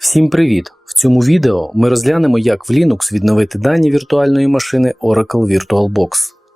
Всім привіт! В цьому відео ми розглянемо, як в Linux відновити дані віртуальної машини Oracle VirtualBox,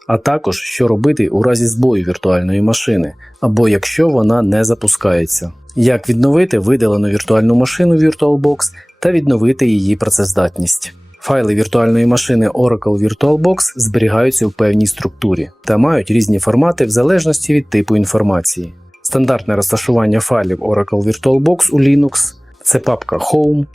а також що робити у разі збою віртуальної машини, або якщо вона не запускається, як відновити видалену віртуальну машину VirtualBox та відновити її працездатність. Файли віртуальної машини Oracle VirtualBox зберігаються в певній структурі та мають різні формати в залежності від типу інформації. Стандартне розташування файлів Oracle VirtualBox у Linux це папка Home,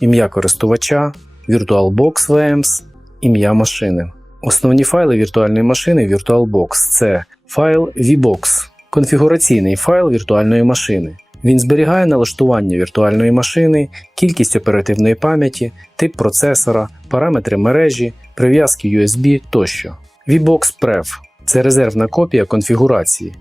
ім'я користувача, VirtualBox VMs, ім'я машини. Основні файли віртуальної машини VirtualBox це файл VBox, конфігураційний файл віртуальної машини. Він зберігає налаштування віртуальної машини, кількість оперативної пам'яті, тип процесора, параметри мережі, прив'язки USB тощо. VBox Prev це резервна копія конфігурації.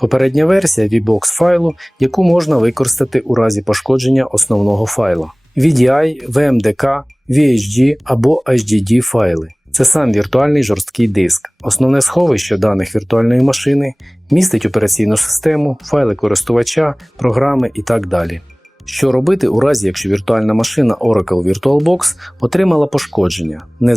Попередня версія VBox файлу, яку можна використати у разі пошкодження основного файла. VDI, VMDK, VHD або HDD файли. Це сам віртуальний жорсткий диск. Основне сховище даних віртуальної машини містить операційну систему, файли користувача, програми і так далі. Що робити у разі, якщо віртуальна машина Oracle VirtualBox отримала пошкодження, не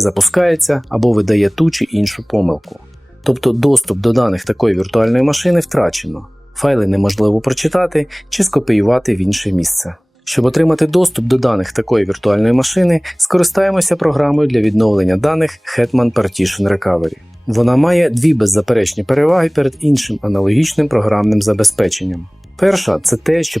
запускається або видає ту чи іншу помилку. Тобто доступ до даних такої віртуальної машини втрачено, файли неможливо прочитати чи скопіювати в інше місце. Щоб отримати доступ до даних такої віртуальної машини, скористаємося програмою для відновлення даних Hetman Partition Recovery. Вона має дві беззаперечні переваги перед іншим аналогічним програмним забезпеченням. Перша це те, що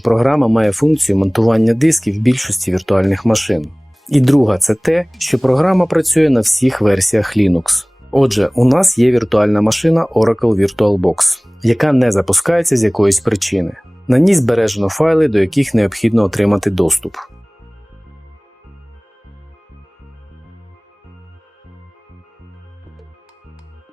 програма має функцію монтування дисків в більшості віртуальних машин. І друга це те, що програма працює на всіх версіях Linux. Отже, у нас є віртуальна машина Oracle VirtualBox, яка не запускається з якоїсь причини. На ній збережено файли, до яких необхідно отримати доступ.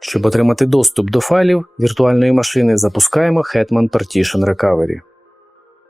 Щоб отримати доступ до файлів віртуальної машини, запускаємо Hetman Partition Recovery.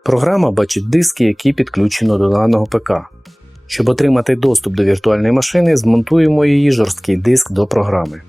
Програма бачить диски, які підключено до даного ПК. Щоб отримати доступ до віртуальної машини, змонтуємо її жорсткий диск до програми.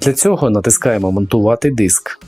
Для цього натискаємо Монтувати диск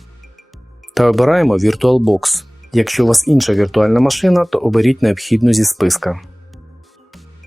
та обираємо VirtualBox. Якщо у вас інша віртуальна машина, то оберіть необхідну зі списка.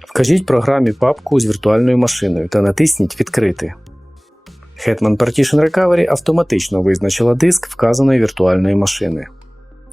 Вкажіть програмі папку з віртуальною машиною та натисніть Відкрити. Hetman Partition Recovery автоматично визначила диск вказаної віртуальної машини.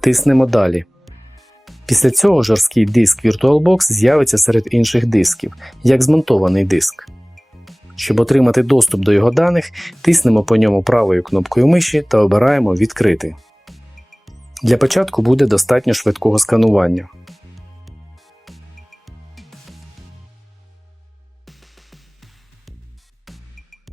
Тиснемо Далі. Після цього жорсткий диск VirtualBox з'явиться серед інших дисків, як змонтований диск. Щоб отримати доступ до його даних, тиснемо по ньому правою кнопкою миші та обираємо Відкрити. Для початку буде достатньо швидкого сканування.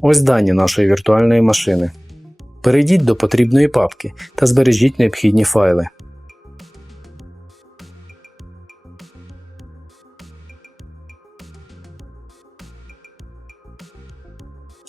Ось дані нашої віртуальної машини. Перейдіть до потрібної папки та збережіть необхідні файли.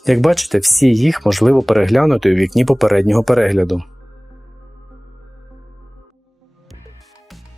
Як бачите, всі їх можливо переглянути у вікні попереднього перегляду.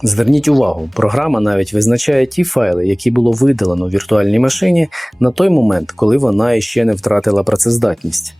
Зверніть увагу, програма навіть визначає ті файли, які було видалено в віртуальній машині на той момент, коли вона іще не втратила працездатність.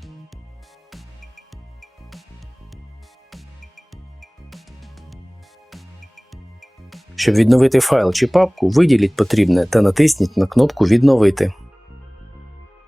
Щоб відновити файл чи папку, виділіть потрібне та натисніть на кнопку Відновити.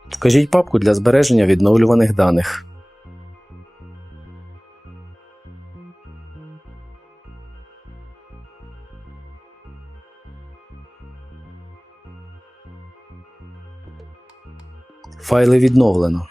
Вкажіть папку для збереження відновлюваних даних. Файли відновлено.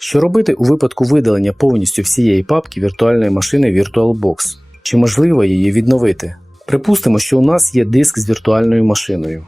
Що робити у випадку видалення повністю всієї папки віртуальної машини VirtualBox? Чи можливо її відновити? Припустимо, що у нас є диск з віртуальною машиною.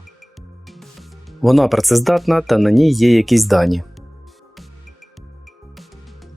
Вона працездатна та на ній є якісь дані.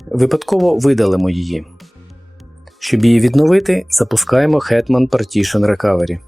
Випадково видалимо її. Щоб її відновити, запускаємо Hetman Partition Recovery.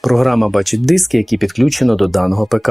Програма бачить диски, які підключено до даного ПК.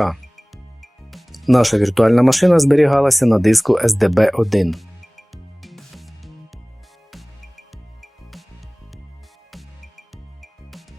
Наша віртуальна машина зберігалася на диску SDB1.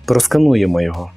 Проскануємо його.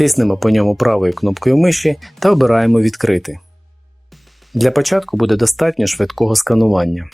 Тиснемо по ньому правою кнопкою миші та обираємо Відкрити. Для початку буде достатньо швидкого сканування.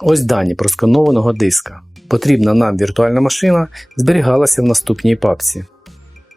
Ось дані просканованого диска. Потрібна нам віртуальна машина зберігалася в наступній папці.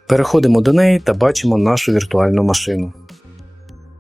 Переходимо до неї та бачимо нашу віртуальну машину.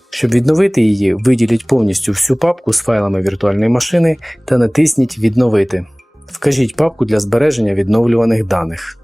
Щоб відновити її, виділіть повністю всю папку з файлами віртуальної машини та натисніть Відновити. Вкажіть папку для збереження відновлюваних даних.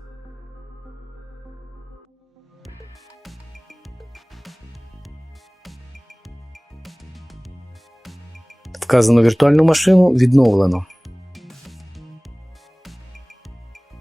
Вказану віртуальну машину відновлено.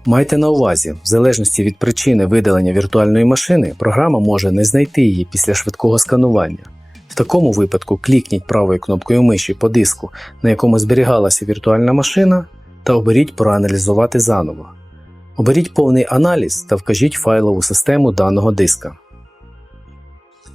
Майте на увазі, в залежності від причини видалення віртуальної машини, програма може не знайти її після швидкого сканування. В такому випадку клікніть правою кнопкою миші по диску, на якому зберігалася віртуальна машина, та оберіть Проаналізувати заново. Оберіть повний аналіз та вкажіть файлову систему даного диска.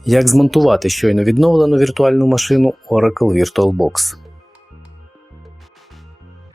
Як змонтувати щойно відновлену віртуальну машину Oracle VirtualBox.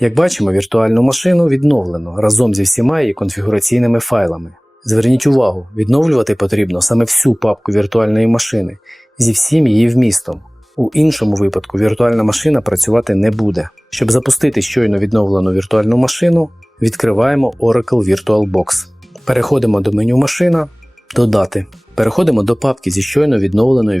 Як бачимо, віртуальну машину відновлено разом зі всіма її конфігураційними файлами. Зверніть увагу, відновлювати потрібно саме всю папку віртуальної машини зі всім її вмістом. У іншому випадку віртуальна машина працювати не буде. Щоб запустити щойно відновлену віртуальну машину, відкриваємо Oracle VirtualBox. Переходимо до меню Машина, Додати. Переходимо до папки зі щойно відновленою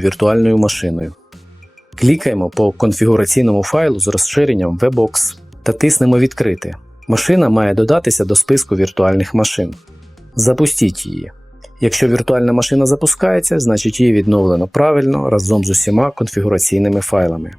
віртуальною машиною. Клікаємо по конфігураційному файлу з розширенням VBox та тиснемо Відкрити. Машина має додатися до списку віртуальних машин. Запустіть її. Якщо віртуальна машина запускається, значить її відновлено правильно разом з усіма конфігураційними файлами.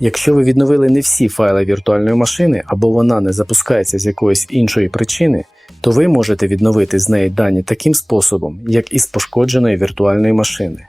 Якщо ви відновили не всі файли віртуальної машини або вона не запускається з якоїсь іншої причини, то ви можете відновити з неї дані таким способом, як із пошкодженої віртуальної машини.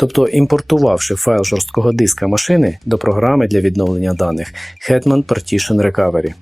Тобто імпортувавши файл жорсткого диска машини до програми для відновлення даних Hetman Partition Recovery.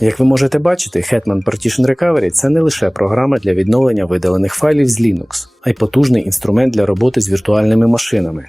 Як ви можете бачити, Hetman Partition Recovery це не лише програма для відновлення видалених файлів з Linux, а й потужний інструмент для роботи з віртуальними машинами.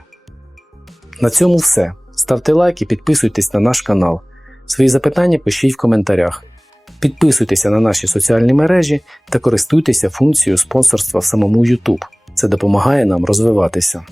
На цьому все. Ставте лайк і підписуйтесь на наш канал. Свої запитання пишіть в коментарях. Підписуйтеся на наші соціальні мережі та користуйтеся функцією спонсорства в самому YouTube. Це допомагає нам розвиватися.